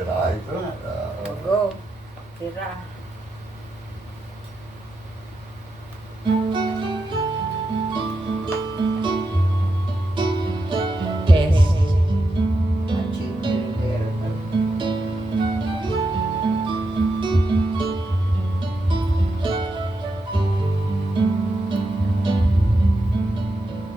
tirahin ko na. Ah. Tira.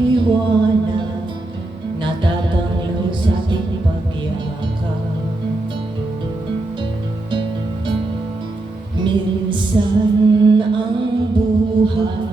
Liwanag na tatanglaw sa ating pagyakap Minsan ang buhay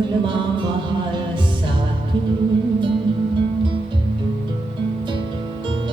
nagmamahal sa atin.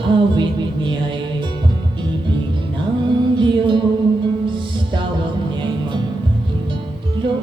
Awit niya'y pag-ibig ng Diyos Tawag niya'y mamaliloob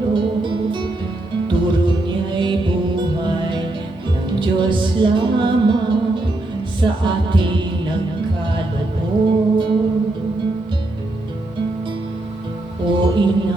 Turo niya'y buhay ng Diyos lamang Sa ating nagkaloob O inang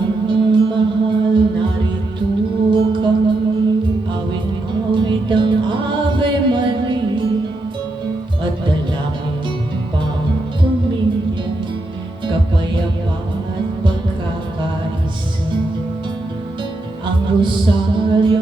rosaryo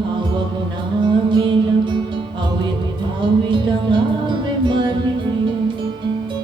hawag namin, awit-awit ang Ave Maria,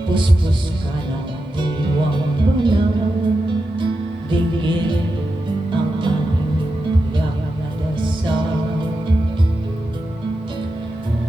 puspos ka ng diwang banal, digil ang aming yak na dasal.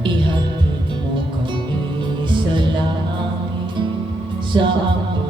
Ihatid mo kami sa langit sa amang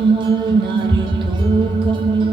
mahal, narito kami.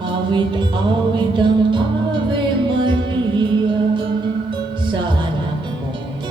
Awit-awit ang Ave Maria. Sa anak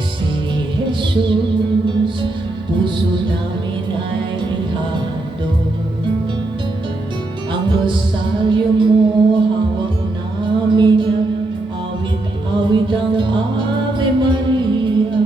si Jesus Puso namin ay ihado Ang rosaryo mo hawak namin Awit-awit ang Ave Maria.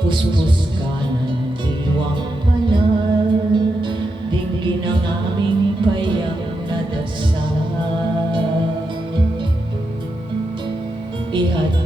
Puspos ka ng diwang na dasal Ihatid